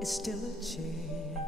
is still a chair.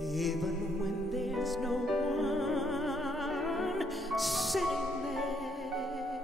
Even when there's no one sitting there.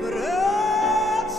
But a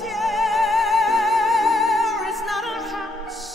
chair is not a house,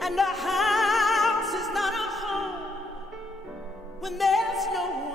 and a house is not a home when there's no one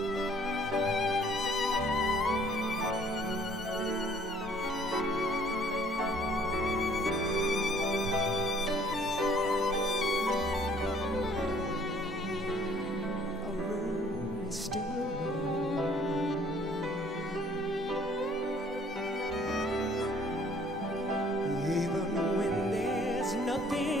be